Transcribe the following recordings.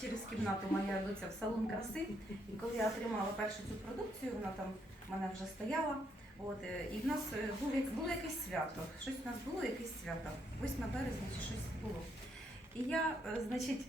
через кімнату моя доця в салон краси. І коли я отримала першу цю продукцію, вона там в мене вже стояла. От, е, і в нас е, було, було якесь свято. Щось у нас було якесь свято. 8 березня чи щось було. І я, е, значить,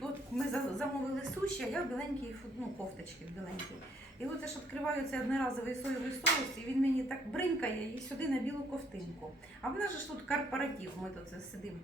от ми замовили суші, а я в біленькій ну, кофточці в біленькій. І от я ж відкриваю цей одноразовий соєвий соус, і він мені так бринкає і сюди на білу ковтинку. А в нас ж тут корпоратив, ми тут сидимо.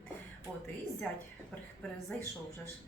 От, і зять зайшов вже ж.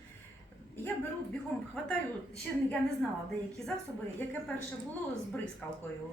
Я беру бігом, хватаю, ще я не знала деякі засоби, яке перше було з бризкалкою,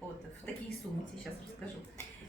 от в такій сумці, зараз розкажу.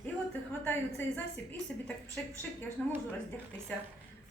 І от хватаю цей засіб і собі так пшик-пшик, я ж не можу роздягтися,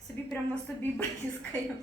собі прямо на собі бризкаю.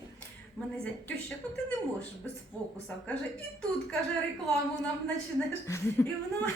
Мене зять, теща, ну ти не можеш без фокуса. Каже, і тут каже, рекламу нам почнеш. І воно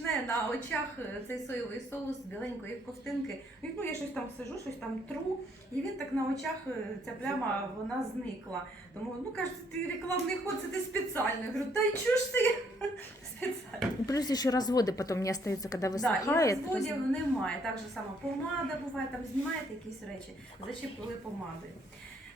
ну, починає на очах е, цей соєвий соус з біленької ковтинки. І, ну, я щось там сижу, щось там тру, і він так на очах е, ця пляма вона зникла. Тому ну каже, ти рекламний ход, це ти спеціально. Я говорю, та й чого ж ти спеціально? Ну, Плюс еще разводы потом не остаются, когда Да, і высыхает. розводів немає. Так же само помада буває, там знімаєте якісь речі, зачепили помадою.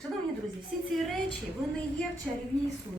Шановні друзі, всі ці речі вони є в чарівній сумі.